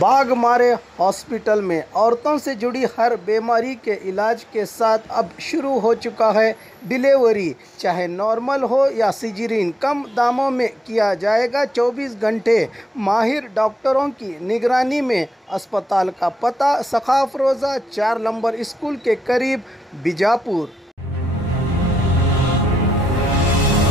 बाघ मारे हॉस्पिटल में। औरतों से जुड़ी हर बीमारी के इलाज के साथ अब शुरू हो चुका है डिलीवरी। चाहे नॉर्मल हो या सिजरीन, कम दामों में किया जाएगा 24 घंटे। माहिर डॉक्टरों की निगरानी में अस्पताल का पता, सखाफ रोज़ा, चार नंबर स्कूल के करीब, बीजापुर।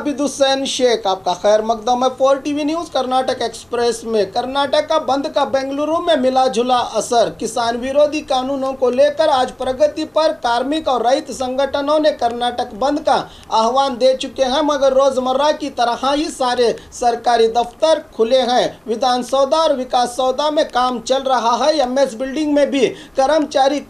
आबिद हुसैन शेख, आपका खैर मकदम है। Four TV news Karnataka express में। कर्नाटक का बंद का बेंगलुरु में मिला जुला असर। किसान विरोधी कानूनों को लेकर आज प्रगति पर कार्मिक और रहित संगठनों ने कर्नाटक बंद का आह्वान दे चुके हैं, मगर रोज़मर्रा की तरह ही सारे सरकारी दफ्तर खुले हैं। विधान सौदा और विकास सौदा में काम चल रहा है। एम बिल्डिंग में भी कर्मचारी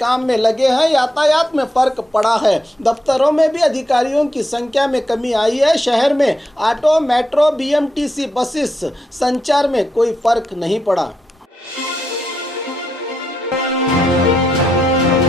काम में लगे हैं। यातायात में फ़र्क पड़ा है। दफ्तरों में भी अधिकारियों की संख्या में कमी आई है। शहर में ऑटो, मेट्रो बीएमटीसी बसेस, संचार में कोई फ़र्क नहीं पड़ा।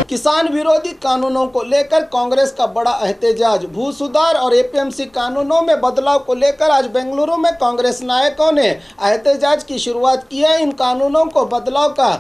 किसान विरोधी कानूनों को लेकर कांग्रेस का बड़ा एहतजाज भू सुधार और एपीएमसी कानूनों में बदलाव को लेकर आज बेंगलुरु में कांग्रेस नायकों ने एहतजाज की शुरुआत की है। इन कानूनों को बदलाव का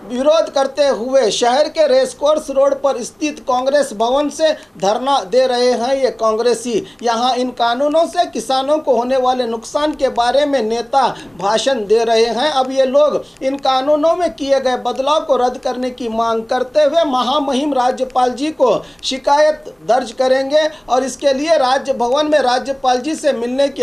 विरोध करते हुए शहर के रेसकोर्स रोड पर स्थित कांग्रेस भवन से धरना दे रहे हैं ये कांग्रेसी। यहाँ इन कानूनों से किसानों को होने वाले नुकसान के बारे में नेता भाषण दे रहे हैं। अब ये लोग इन कानूनों में किए गए बदलाव को रद्द करने की मांग करते हुए महामहिम राज्यपाल जी को शिकायत दर्ज करेंगे और इसके लिए राज्य भवन में राज्यपाल जी से मिलने की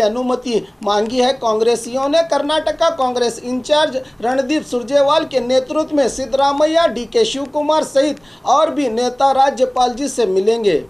अनुमति मांगी है। कांग्रेसियों ने कर्नाटका कांग्रेस इंचार्ज रणदीप सुरजेवाल के नेतृत्व में सिद्धरामैया डी के शिव कुमार सहित और भी नेता राज्यपाल जी से मिलेंगे।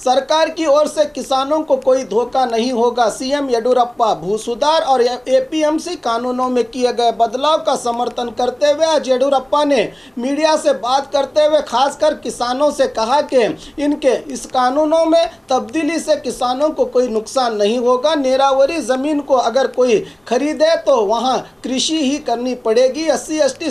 सरकार की ओर से किसानों को कोई धोखा नहीं होगा। सीएम येडुरप्पा भू सुधार और एपीएमसी कानूनों में किए गए बदलाव का समर्थन करते हुए आज येडुरप्पा ने मीडिया से बात करते हुए खासकर किसानों से कहा कि इनके इस कानूनों में तब्दीली से किसानों को कोई नुकसान नहीं होगा। नेरावरी ज़मीन को अगर कोई खरीदे तो वहाँ कृषि ही करनी पड़ेगी। एस सी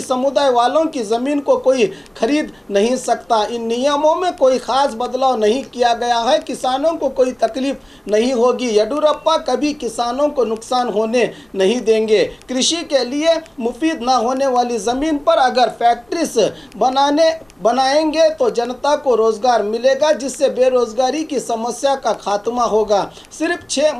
समुदाय वालों की ज़मीन को कोई खरीद नहीं सकता। इन नियमों में कोई खास बदलाव नहीं किया गया है, किसानों को कोई तकलीफ़ नहीं होगी। येडुरप्पा कभी किसानों को नुकसान होने नहीं देंगे। कृषि के लिए मुफीद ना होने वाली ज़मीन पर अगर फैक्ट्रीज बनाने, बनाएँगे तो जनता को रोज़गार मिलेगा, जिससे बेरोज़गारी की समस्या का खात्मा होगा। सिर्फ़ छः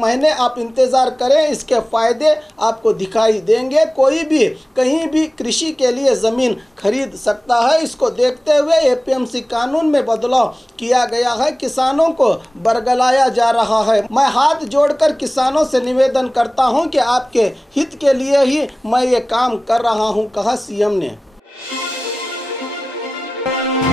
महीने आप इंतज़ार करें, इसके फ़ायदे आपको दिखाई देंगे। कोई भी, कहीं भी कृषि के लिए ज़मीन खरीद सकता है। इसको देखते हुए एपीएमसी कानून में बदलाव किया गया है। किसानों को बरगलाया जा रहा है। मैं हाथ जोड़कर किसानों से निवेदन करता हूँ कि आपके हित के लिए ही मैं ये काम कर रहा हूँ, कहा सीएम ने।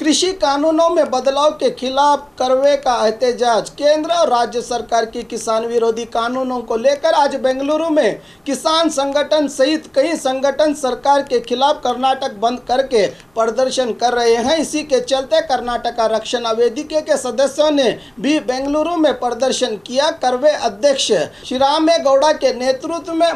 कृषि कानूनों में बदलाव के खिलाफ करवे का एहतजाज। केंद्र और राज्य सरकार की किसान विरोधी कानूनों को लेकर आज बेंगलुरु में किसान संगठन सहित कई संगठन सरकार के खिलाफ कर्नाटक बंद करके प्रदर्शन कर रहे हैं। इसी के चलते कर्नाटक रक्षण वेदिके के सदस्यों ने भी बेंगलुरु में प्रदर्शन किया। करवे अध्यक्ष श्रीरामे गौड़ा के नेतृत्व में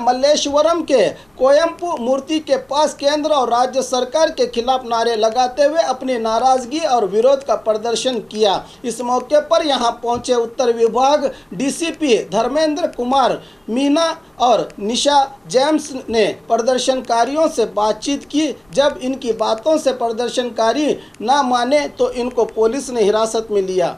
मल्लेश्वरम के कोयम्पू मूर्ति के पास केंद्र और राज्य सरकार के खिलाफ नारे लगाते हुए अपनी नाराज़ नाराज़गी और विरोध का प्रदर्शन किया। इस मौके पर यहाँ पहुँचे उत्तर विभाग डीसीपी धर्मेंद्र कुमार मीना और निशा जेम्स ने प्रदर्शनकारियों से बातचीत की। जब इनकी बातों से प्रदर्शनकारी ना माने तो इनको पुलिस ने हिरासत में लिया।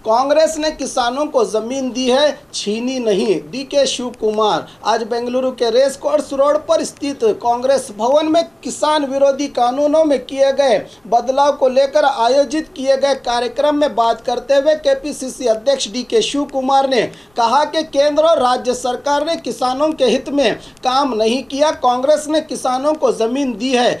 कांग्रेस ने किसानों को ज़मीन दी है, छीनी नहीं। डी के शिव कुमार आज बेंगलुरु के रेस कोर्स रोड पर स्थित कांग्रेस भवन में किसान विरोधी कानूनों में किए गए बदलाव को लेकर आयोजित किए गए कार्यक्रम में बात करते हुए केपीसीसी अध्यक्ष डी के शिव कुमार ने कहा कि केंद्र और राज्य सरकार ने किसानों के हित में काम नहीं किया। कांग्रेस ने किसानों को ज़मीन दी है,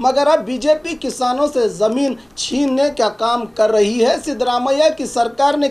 मगर अब बीजेपी किसानों से ज़मीन छीनने का काम कर रही है। सिद्धरामैया की सरकार ने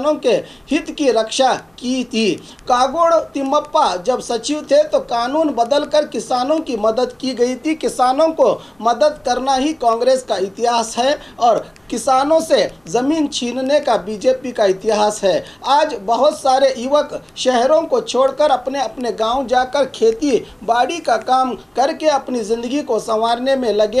के हित की रक्षा की थी। कागोड़, तिम्मप्पा जब सचिव थे तो कानून बदलकर किसानों की मदद की गई थी। किसानों को मदद करना ही कांग्रेस का इतिहास है और किसानों से ज़मीन छीनने का बीजेपी का इतिहास है। आज बहुत सारे युवक शहरों को छोड़कर अपने अपने गाँव जाकर खेती बाड़ी का काम करके अपनी ज़िंदगी को संवारने में लगे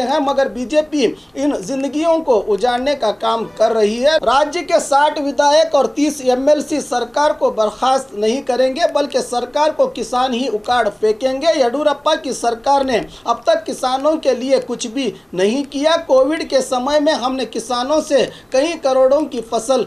हैं, मगर बीजेपी इन जिंदगियों को उजाड़ने का काम कर रही है। राज्य के 60 विधायक और 30 एमएलसी सरकार को बर्खास्त नहीं करेंगे, बल्कि सरकार को किसान ही उकाड़ फेंकेंगे। येडुरप्पा की सरकार ने अब तक किसानों के लिए कुछ भी नहीं किया। कोविड के समय में हमने किसानों से कई करोड़ों की फ़सल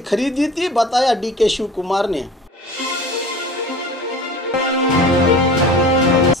खरीदी थी बताया डी के शिव कुमार ने।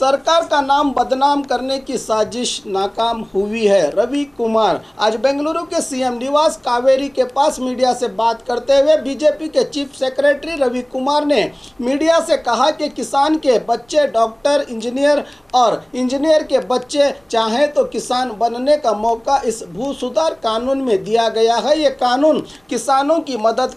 सरकार का नाम बदनाम करने की साजिश नाकाम हुई है। रवि कुमार, आज बेंगलुरु के सीएम निवास कावेरी के पास मीडिया से बात करते हुए बीजेपी के चीफ सेक्रेटरी रवि कुमार ने मीडिया से कहा कि किसान के बच्चे डॉक्टर, इंजीनियर और इंजीनियर के बच्चे चाहें तो किसान बनने का मौका इस भू सुधार कानून में दिया गया है। ये कानून किसानों की मदद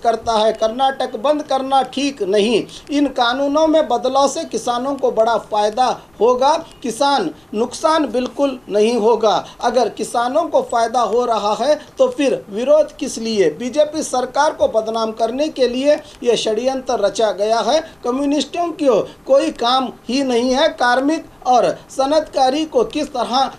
करता है। कर्नाटक बंद करना ठीक नहीं। इन कानूनों में बदलाव से किसानों को बड़ा फ़ायदा होगा, किसान नुकसान बिल्कुल नहीं होगा। अगर किसानों को फ़ायदा हो रहा है तो फिर विरोध किस लिए? बीजेपी सरकार को बदनाम करने के लिए यह षड्यंत्र रचा गया है। कम्युनिस्टों की कोई काम ही नहीं है। कार्मिक और सनतकारी को किस तरह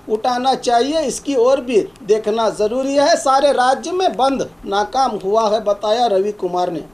उठाना चाहिए, इसकी ओर भी देखना ज़रूरी है। सारे राज्य में बंद नाकाम हुआ है, बताया रवि कुमार ने।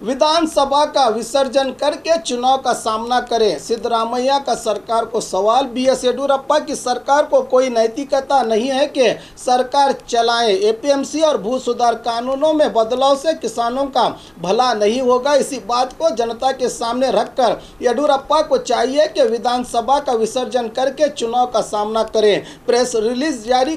विधानसभा का विसर्जन करके चुनाव का सामना करें। सिद्धरामैया का सरकार को सवाल बी एस येडियुरप्पा की सरकार को कोई नैतिकता नहीं है कि सरकार चलाएँ। एपीएमसी और भू सुधार कानूनों में बदलाव से किसानों का भला नहीं होगा। इसी बात को जनता के सामने रखकर येडियुरप्पा को चाहिए कि विधानसभा का विसर्जन करके चुनाव का सामना करें। प्रेस रिलीज़ जारी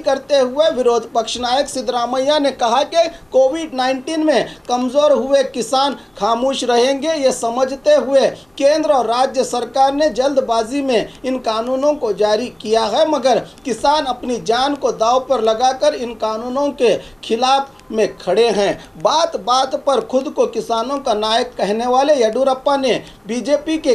करते हुए विरोध पक्ष नायक सिद्धरामैया ने कहा कि कोविड नाइन्टीन में कमज़ोर हुए किसान खामोश रहेंगे, ये समझते हुए केंद्र और राज्य सरकार ने जल्दबाजी में इन कानूनों को जारी किया है, मगर किसान अपनी जान को दाव पर लगाकर इन कानूनों के खिलाफ में खड़े हैं। बात बात पर खुद को किसानों का नायक कहने वाले येडुरप्पा ने बीजेपी के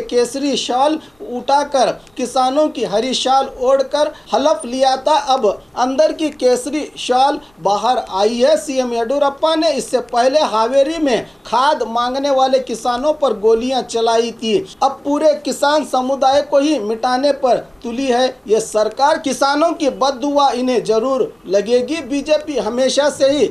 केसरी शाल उठाकर किसानों की हरी शाल ओढ़कर हलफ लिया था। अब अंदर की केसरी शाल बाहर आई है। सीएम येडुरप्पा ने इससे पहले हावेरी में खाद मांगने वाले किसानों पर गोलियाँ चलाई थी। अब पूरे किसान समुदाय को ही मिटाने पर तुली है। ये सरकार किसानों की बददुआ इन्हें ज़रूर लगेगी। बीजेपी हमेशा से ही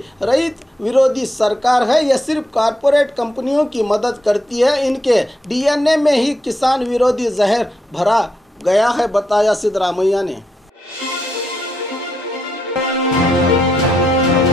रहित विरोधी सरकार है। यह सिर्फ़ कारपोरेट कंपनियों की मदद करती है। इनके डीएनए में ही किसान विरोधी जहर भरा गया है, बताया सिद्धरामैया ने।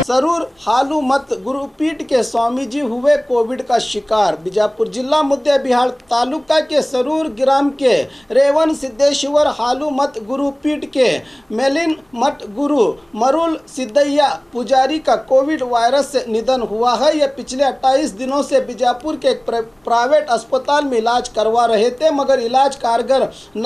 सरूर हालू मत गुरुपीठ के स्वामी जी हुए कोविड का शिकार। बीजापुर जिला मुद्दे बिहार तालुका के सरूर ग्राम के रेवन सिद्धेश्वर हालू मत गुरुपीठ के मेलिन मठ गुरु मरुल सिद्धैया पुजारी का कोविड वायरस से निधन हुआ है। ये पिछले 28 दिनों से बीजापुर के एक प्राइवेट अस्पताल में इलाज करवा रहे थे, मगर इलाज कारगर न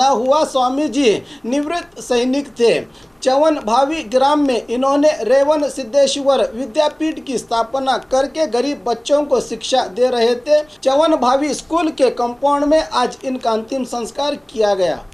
हुआ। स्वामी जी निवृत्त सैनिक थे। चवन भावी ग्राम में इन्होंने रेवन सिद्धेश्वर विद्यापीठ की स्थापना करके गरीब बच्चों को शिक्षा दे रहे थे। चवन भावी स्कूल के कंपाउंड में आज इनका अंतिम संस्कार किया गया।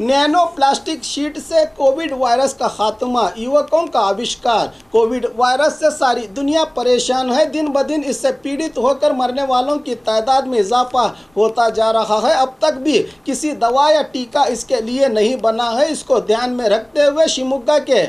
नैनो प्लास्टिक शीट से कोविड वायरस का खात्मा। युवकों का आविष्कार। कोविड वायरस से सारी दुनिया परेशान है। दिन ब दिन इससे पीड़ित होकर मरने वालों की तादाद में इजाफा होता जा रहा है। अब तक भी किसी दवा या टीका इसके लिए नहीं बना है। इसको ध्यान में रखते हुए शिमुगा के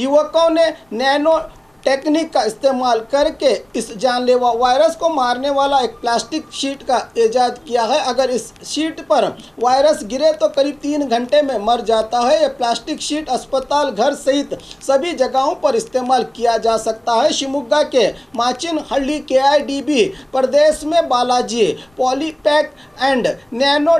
युवकों ने नैनो टेक्निक का इस्तेमाल करके इस जानलेवा वायरस को मारने वाला एक प्लास्टिक शीट का ईजाद किया है। अगर इस शीट पर वायरस गिरे तो करीब तीन घंटे में मर जाता है। यह प्लास्टिक शीट अस्पताल, घर सहित सभी जगहों पर इस्तेमाल किया जा सकता है। शिमुगा के माचिन हल्ली के आई प्रदेश में Balaji, polypack and nano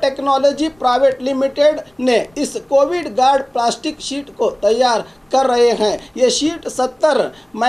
technology private limited ने इस कोविड गार्ड प्लास्टिक शीट को तैयार कर रहे हैं। ये शीट 70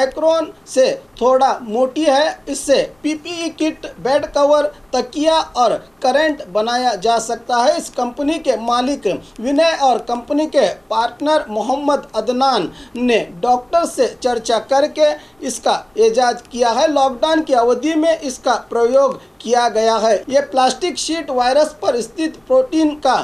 माइक्रोन से थोड़ा मोटी है। इससे पीपीई किट, बेड कवर, तकिया और करंट बनाया जा सकता है। इस कंपनी के मालिक विनय और कंपनी के पार्टनर मोहम्मद अदनान ने डॉक्टर से चर्चा करके इसका एजाज किया है। लॉकडाउन की अवधि में इसका प्रयोग किया गया है। ये प्लास्टिक शीट वायरस पर स्थित प्रोटीन का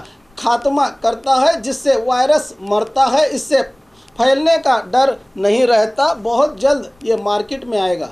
खात्मा करता है, जिससे वायरस मरता है। इससे फैलने का डर नहीं रहता। बहुत जल्द ये मार्केट में आएगा।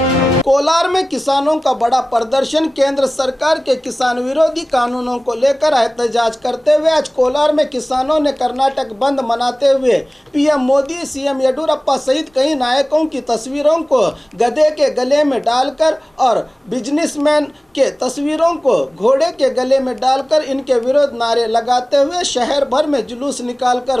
कोलार में किसानों का बड़ा प्रदर्शन। केंद्र सरकार के किसान विरोधी कानूनों को लेकर एहतजाज करते हुए आज कोलार में किसानों ने कर्नाटक बंद मनाते हुए पीएम मोदी, सीएम येडुरप्पा सहित कई नायकों की तस्वीरों को गधे के गले में डालकर और बिजनेसमैन के तस्वीरों को घोड़े के गले में डालकर इनके विरोध नारे लगाते हुए शहर भर में जुलूस निकालकर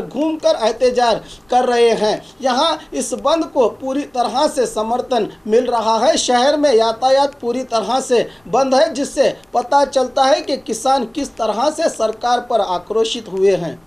घूमकर एहतजाज कर रहे हैं। यहाँ इस बंद को पूरी तरह से समर्थन मिल रहा है। शहर में यातायात पूरी तरह से बंद है, जिससे पता चलता है कि किसान किस तरह से सरकार पर आक्रोशित हुए हैं।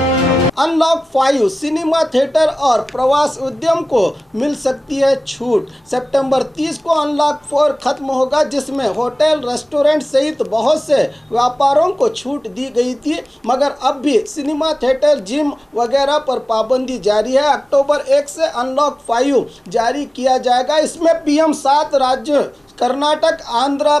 अनलॉक फाइव सिनेमा थिएटर और प्रवास उद्यम को मिल सकती है छूट। सितंबर 30 को अनलॉक फोर खत्म होगा, जिसमें होटल, रेस्टोरेंट सहित बहुत से व्यापारों को छूट दी गई थी। मगर अब भी सिनेमा थिएटर, जिम वगैरह पर पाबंदी जारी है। अक्टूबर एक से अनलॉक फाइव जारी किया जाएगा। इसमें पीएम सात राज्य, कर्नाटक, आंध्र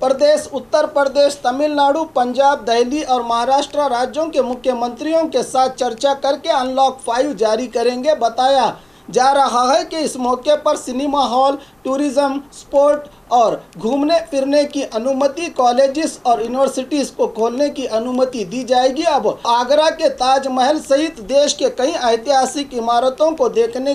प्रदेश, उत्तर प्रदेश, तमिलनाडु, पंजाब, दिल्ली और महाराष्ट्र राज्यों के मुख्यमंत्रियों के साथ चर्चा करके अनलॉक फाइव जारी करेंगे, बताया जा रहा है कि इस मौके पर सिनेमा हॉल, टूरिज़्म, स्पोर्ट और घूमने फिरने की अनुमति, कॉलेजेस और यूनिवर्सिटीज़ को खोलने की अनुमति दी जाएगी। अब आगरा के ताजमहल सहित देश के कई ऐतिहासिक इमारतों को देखने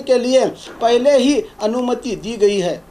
के लिए पहले ही अनुमति दी गई है।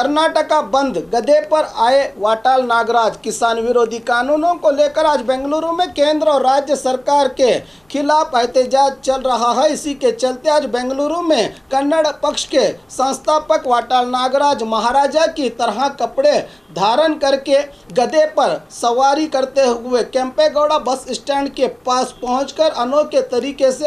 कर्नाटका बंद, गधे पर आए वाटाल नागराज। किसान विरोधी कानूनों को लेकर आज बेंगलुरु में केंद्र और राज्य सरकार के खिलाफ एहतजाज चल रहा है। इसी के चलते आज बेंगलुरु में कन्नड़ पक्ष के संस्थापक वाटाल नागराज महाराजा की तरह कपड़े धारण करके गधे पर सवारी करते हुए कैंपेगौड़ा बस स्टैंड के पास पहुंचकर अनोखे तरीके से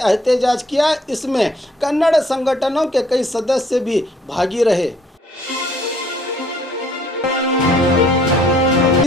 एहतजाज किया। इसमें कन्नड़ संगठनों के कई सदस्य भी भागी रहे।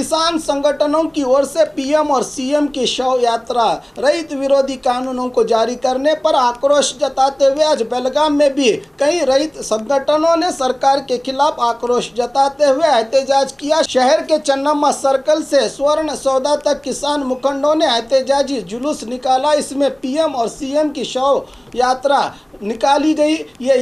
किसान संगठनों की ओर से पीएम और सीएम की शव यात्रा, रहित विरोधी कानूनों को जारी करने पर आक्रोश जताते हुए आज बेलगाम में भी कई रहित संगठनों ने सरकार के खिलाफ आक्रोश जताते हुए एहतजाज किया। शहर के चन्नम्मा सर्कल से स्वर्ण सौदा तक किसान मुखंडों ने एहतजाजी जुलूस निकाला। इसमें पीएम और सीएम की शव यात्रा निकाली गई। ये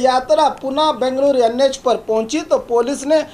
यात्रा पुनः, बेंगलुरु एनएच पर पहुँची तो पुलिस ने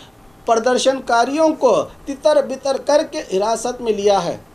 प्रदर्शनकारियों को तितर बितर करके हिरासत में लिया है।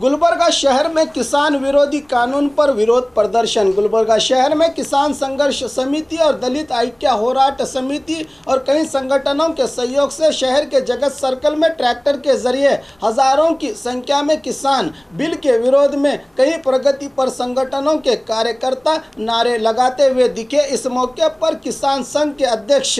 गुलबर्गा शहर में किसान विरोधी कानून पर विरोध प्रदर्शन। गुलबर्गा शहर में किसान संघर्ष समिति और दलित ऐक्य होराट समिति और कई संगठनों के सहयोग से शहर के जगत सर्कल में ट्रैक्टर के ज़रिए हज़ारों की संख्या में किसान बिल के विरोध में कई प्रगति पर संगठनों के कार्यकर्ता नारे लगाते हुए दिखे। इस मौके पर किसान संघ के अध्यक्ष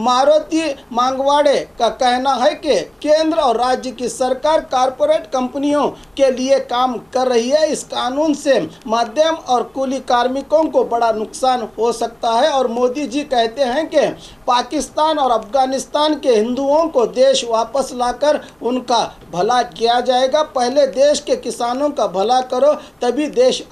मारुति मांगवाड़े का कहना है कि केंद्र और राज्य की सरकार कारपोरेट कंपनियों के लिए लिए काम कर रही है। इस कानून से मध्यम और कुली कार्मिकों को बड़ा नुकसान हो सकता है और मोदी जी कहते हैं कि पाकिस्तान और अफ़गानिस्तान के हिंदुओं को देश वापस लाकर उनका भला किया जाएगा। पहले देश के किसानों का भला करो, तभी देश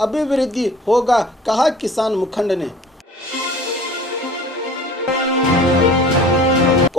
अभिवृद्धि होगा, कहा किसान मुखंड ने।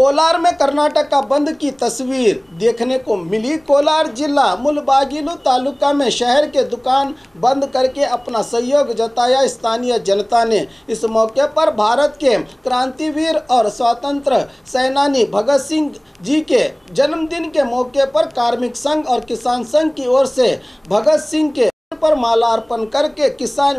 कोलार में कर्नाटक का बंद की तस्वीर। देखने को मिली कोलार जिला, मुलबागिलू तालुका में शहर के दुकान बंद करके अपना सहयोग जताया स्थानीय जनता ने। इस मौके पर भारत के क्रांतिवीर और स्वतंत्र सेनानी भगत सिंह जी के जन्मदिन के मौके पर कार्मिक संघ और किसान संघ की ओर से भगत सिंह के पर मालार्पण करके किसान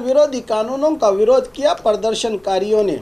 विरोधी कानूनों का विरोध किया प्रदर्शनकारियों ने।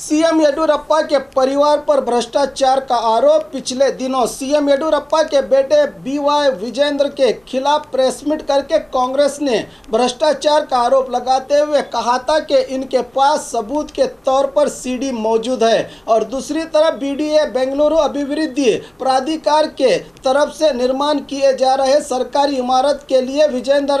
सीएम येडुरप्पा के परिवार पर भ्रष्टाचार का आरोप। पिछले दिनों सीएम येडुरप्पा के बेटे बीवाई विजेंद्र के खिलाफ प्रेस मीट करके कांग्रेस ने भ्रष्टाचार का आरोप लगाते हुए कहा था कि इनके पास सबूत के तौर पर सीडी मौजूद है और दूसरी तरफ़ बीडीए बेंगलुरु अभिवृद्धि प्राधिकार के तरफ़ से निर्माण किए जा रहे सरकारी इमारत के लिए विजेंद्र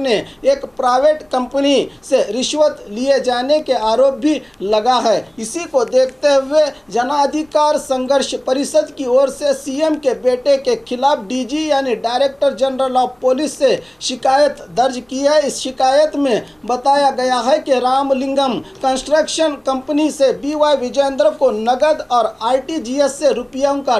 ने एक प्राइवेट कंपनी से रिश्वत लिए जाने के आरोप भी लगा है। इसी को देखते हुए जनाधिकार संघर्ष परिषद की ओर से सीएम के बेटे के खिलाफ डीजी यानी डायरेक्टर जनरल ऑफ़ पुलिस से शिकायत दर्ज की है। इस शिकायत में बताया गया है कि रामलिंगम कंस्ट्रक्शन कंपनी से बी वाई विजेंद्र को नगद और आरटीजीएस से रुपयों का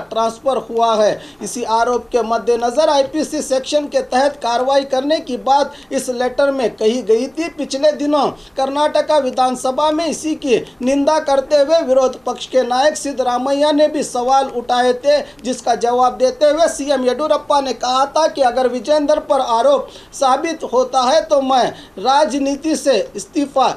ट्रांसफ़र हुआ है। इसी आरोप के मद्देनजर आईपीसी सेक्शन के तहत कार्रवाई करने की बात इस लेटर में कही गई थी। पिछले दिनों कर्नाटका विधानसभा में इसी की निंदा करते हुए विरोध पक्ष के नायक सिद्धरामैया ने भी सवाल उठाए थे, जिसका जवाब देते हुए सीएम येडुरप्पा ने कहा था कि अगर विजेंद्र पर आरोप साबित होता है तो मैं राजनीति से इस्तीफा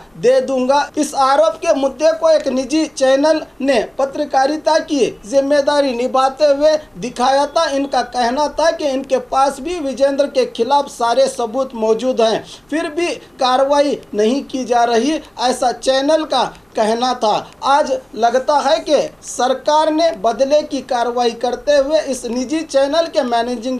दे दूँगा। इस आरोप के मुद्दे को एक निजी चैनल ने पत्रकारिता की ज़िम्मेदारी निभाते हुए दिखाया था। इनका कहना था कि इनके पास भी विजेंद्र के खिलाफ सारे सबूत मौजूद हैं, फिर भी कार्रवाई नहीं की जा रही, ऐसा चैनल का कहना था। आज लगता है कि सरकार ने बदले की कार्रवाई करते हुए इस निजी चैनल के मैनेजिंग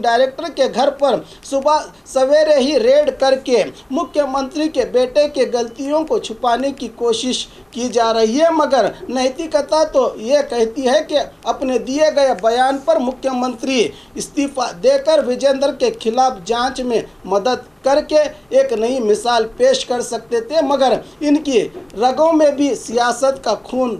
डायरेक्टर के घर पर सुबह सवेरे ही रेड करके मुख्यमंत्री के बेटे के गलतियों को छुपाने की कोशिश की जा रही है, मगर नैतिकता तो ये कहती है कि अपने दिए गए बयान पर मुख्यमंत्री इस्तीफा देकर विजेंद्र के खिलाफ जाँच में मदद करके एक नई मिसाल पेश कर सकते थे, मगर इनकी रगों में भी सियासत का खून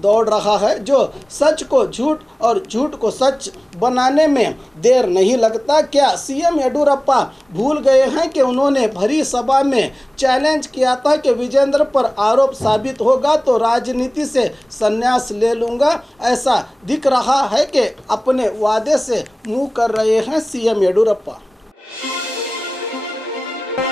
दौड़ रहा है, जो सच को झूठ और झूठ को सच बनाने में देर नहीं लगता। क्या सीएम येडुरप्पा भूल गए हैं कि उन्होंने भरी सभा में चैलेंज किया था कि विजेंद्र पर आरोप साबित होगा तो राजनीति से संन्यास ले लूँगा। ऐसा दिख रहा है कि अपने वादे से मुँह कर रहे हैं सीएम येडुरप्पा।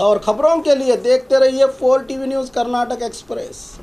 और खबरों के लिए देखते रहिए four TV news Karnataka express.